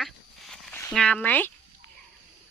ะงามไหม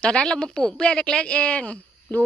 ตอนนั้นเรามาปลูกเบี้ยเล็ก ๆ เอง ดู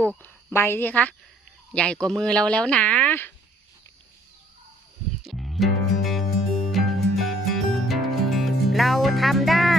ใบสิคะ ใหญ่กว่ามือเราแล้วนะเราทำได้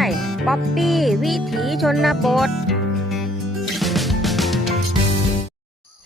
ป๊อปปี้ วิถีชนบท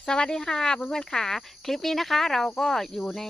สวัสดีค่ะเพื่อนๆค่ะ คลิปนี้นะคะ เราก็อยู่ใน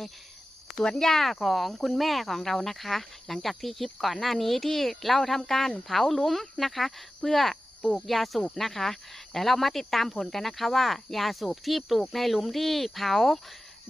สวนหญ้าของคุณแม่ของเรานะคะ หลังจากที่คลิปก่อนหน้านี้ที่เราทำการเผาหลุมนะคะ เพื่อปลูกยาสูบนะคะเดี๋ยวเรามาติดตามผลกันนะคะว่ายาสูบที่ปลูกในหลุมที่เผา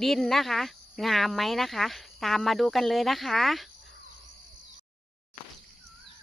ดินนะคะ งามไหมนะคะ ตามมาดูกันเลยนะคะ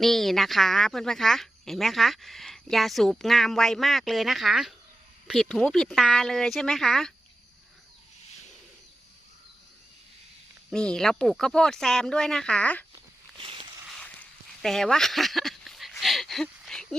นี่นะคะเพื่อนๆคะเห็นไหมคะยาสูบงามไวมากเลยนะคะ ผิดหูผิดตาเลยใช่ไหมคะ นี่เราปลูกข้าวโพดแซมด้วยนะคะ แต่ว่า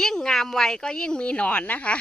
ยิ่งงามไวก็ยิ่งมีหนอนนะคะ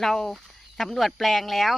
เราสำรวจแปลงแล้ว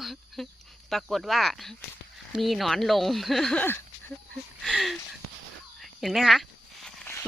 ปรากฏว่ามีหนอนลง เห็นไหมคะ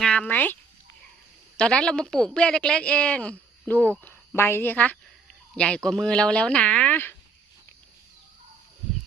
งามไหม ตอนนั้นเรามาปลูกเบี้ยเล็ก ๆ เอง ดูใบสิคะ ใหญ่กว่ามือเราแล้วนะ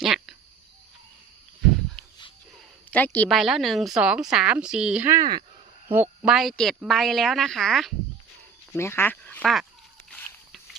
เนี่ย ได้กี่ใบแล้วหนึ่งสองสามสี่ห้าหกใบเจ็ดใบแล้วนะคะเห็นไหมคะว่า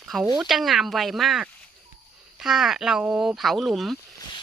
เขาจะงามไวมาก ถ้าเราเผาหลุม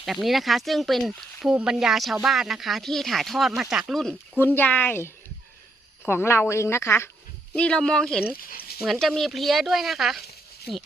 แบบนี้นะคะ ซึ่งเป็นภูมิปัญญาชาวบ้านนะคะ ที่ถ่ายทอดมาจากรุ่นคุณยายของเราเองนะคะ นี่เรามองเห็นเหมือนจะมีเพลี้ยด้วยนะคะ นี่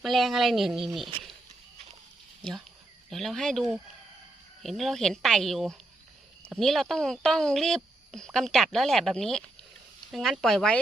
แมลงอะไรเนี่ยนี่นี่เดี๋ยวเดี๋ยวเราให้ดู เห็นเราเห็นไต่อยู่ แบบนี้เราต้องต้องรีบกำจัดแล้วแหละแบบนี้ไม่งั้นปล่อยไว้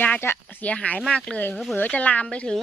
ยาจะเสียหายมากเลยเผลอจะลามไปถึง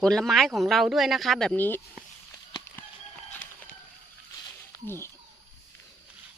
ผลไม้ของเราด้วยนะคะ แบบนี้ นี่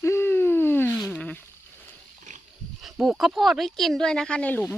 อืมปลูกข้าวโพดไว้กินด้วยนะคะ ในหลุม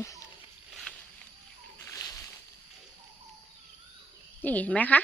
นี่เห็นไหมคะ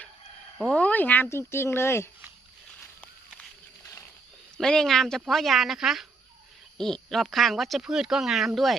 โอ้ยงามจริง ๆ เลย ไม่ได้งามเฉพาะยานะคะ นี่รอบข้างวัชพืชก็งามด้วย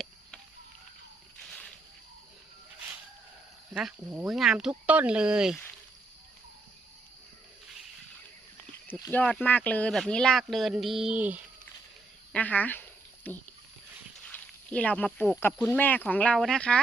นะโอ้ยงามทุกต้นเลย สุดยอดมากเลยแบบนี้รากเดินดีนะคะนี่ที่เรามาปลูกกับคุณแม่ของเรานะคะ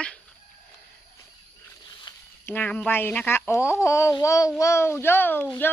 งามไวนะคะ โอ้โหโว้โว้โยโย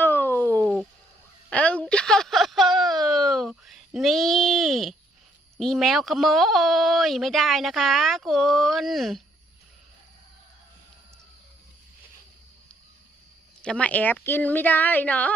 เอ้โย นี่มีแมวขโมยไม่ได้นะคะคุณจะมาแอบกินไม่ได้เนาะ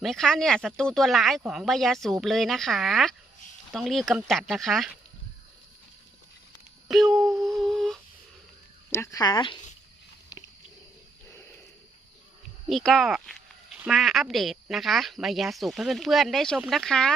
ไหมคะเนี่ยศัตรูตัวร้ายของใบยาสูบเลยนะคะ ต้องรีบกำจัดนะคะปิ้วนะคะ นี่ก็ มาอัปเดตนะคะใบยาสูบให้เพื่อนๆได้ชมนะคะ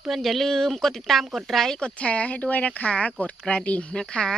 เพื่อนอย่าลืมกดติดตามกดไลค์กดแชร์ให้ด้วยนะคะ กดกระดิ่งนะคะ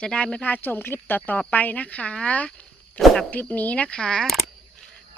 จะได้ไม่พลาดชมคลิปต่อๆไปนะคะสำหรับคลิปนี้นะคะ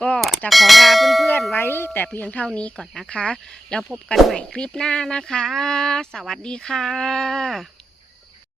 ก็จะขอลาเพื่อนๆไว้ แต่เพียงเท่านี้ก่อนนะคะ แล้วพบกันใหม่คลิปหน้านะคะ สวัสดีค่ะ